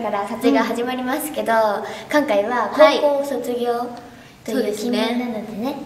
れから撮影が始まりますけど、今回は高校卒業という記念なのでね,、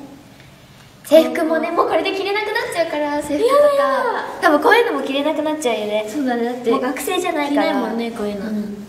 制服もねもうこれで着れなくなっちゃうから制服とか。多分こういうのも着れなくなっちゃうよね。そうだね。だってもう学生じゃない着から。ないもんねこういうの、うん。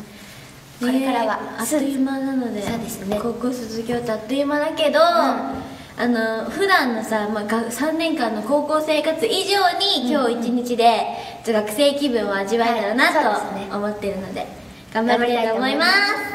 これからはねあっという間なのでそうですね。高校卒業ってあっという間だけど、あの普段のさ、まあ、が3年間の高校生活以上に今日一日で、ちょっと学生気分を味わえたらなと思ってるので頑張りたいと思います。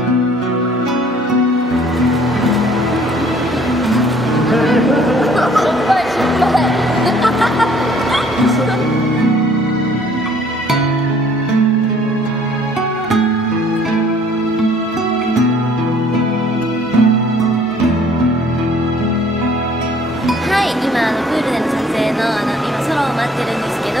のあの今空を待ってるんですけど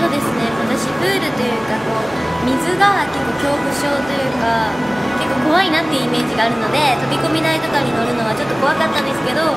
そうですね私プールというかこう水が結構恐怖症というか結構怖いなっていうイメージがあるので飛び込み台とかに乗るのはちょっと怖かったんですけど、うん、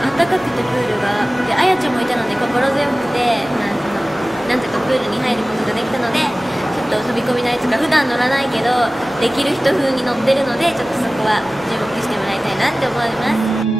あったかくてプールがであやちゃんもいたので心強くて、まあ、そのなんとかプールに入ることができたのでちょっと飛び込み台とか普段乗らないけどできる人風に乗ってるのでちょっとそこは注目してもらいたいなって思います。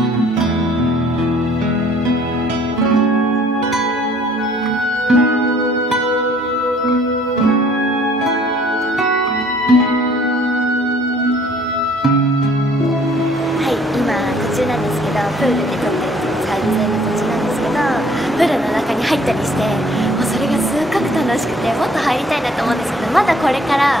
楽しくてもっと入りたいなと思うんですけどまだこれから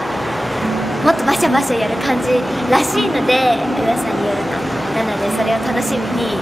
もっとバシャバシャやる感じらしいので噂によると。なのでそれを楽しみに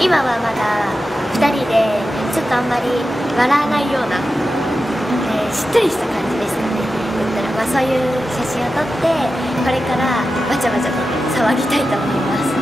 今はまだ2人でちょっとあんまり笑わないような、えーしっとりした感じですかね。だったらまあそういう写真を撮ってこれからバチャバチャと騒ぎたいと思います。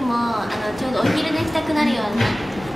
にもあのちょうどお昼寝したくなるような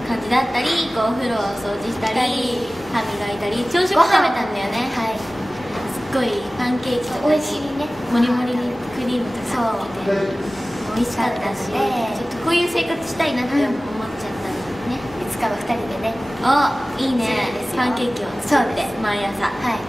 感じだったりこうお風呂を掃除したり歯磨いたり朝食食べたんだよね。はい。すっごいパンケーキとか美味しいね。もりもりにクリームとかつけて。美味しかったしちょっとこういう生活したいなって思っちゃったんね、いつかは2人でね。おいいね。パンケーキをそう作って毎朝はい。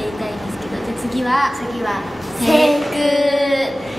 やりたいんですけど。じゃあ次は次は制服。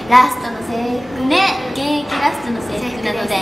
ラストの制服。ねラストの制服なので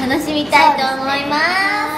楽しみたいと思います。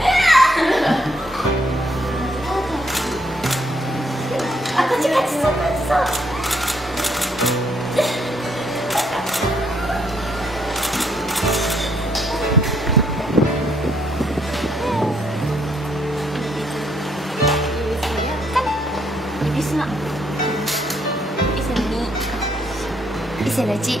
以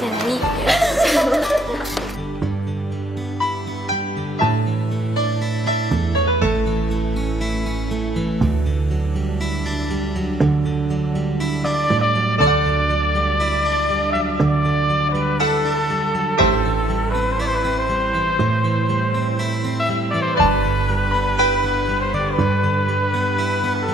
前の2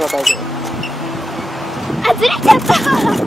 は大丈夫。あずれちゃった。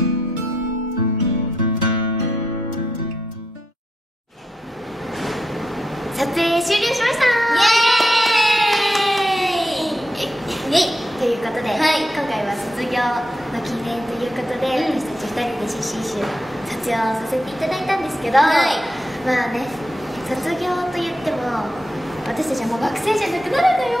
私たちはもう学生じゃなくなるんだよ。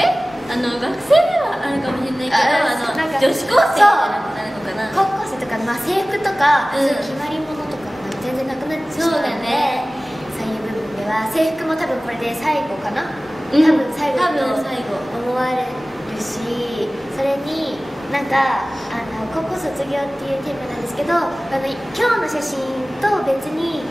え？あの学生ではあるかもしれないけどああのなんか女子高生なるのかな？高校生とか、まあ、制服とか、うん。そういう決まり物とかなんか全然なくなってしそうのでだね。そういう部分では制服も多分これで最後かな、うん。多分最後多分と最後。思われるしそれになんかあの高校卒業っていうテーマなんですけどあの今日の写真と別に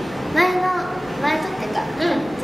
前の前撮ってか、うん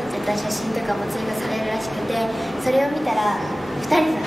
写真とかも追加されるらしくてそれを見たら2人の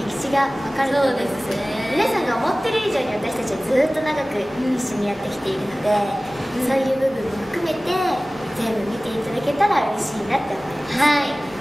歴史が分かると思うんです。そうですね。皆さんが思ってる以上に私たちはずっと長く一緒にやってきているので、うん。そういう部分も含めて全部見ていただけたら嬉しいなって思います。はい。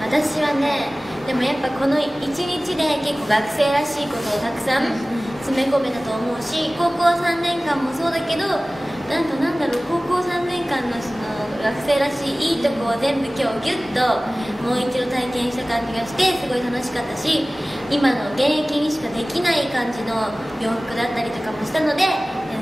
私はねでもやっぱこの1日で結構学生らしいことをたくさん詰め込めたと思うし高校3年間もそうだけどなんとなんだろう高校3年間のその学生らしいいいとこを全部今日ギュッともう一度体験した感じがしてすごい楽しかったし今の現役にしかできない感じの洋服だったりとかもしたので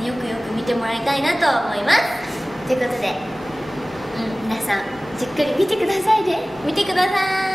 よくよく見てもらいたいなと思います。ということで、うん、皆さんじっくり見てくださいね。見てください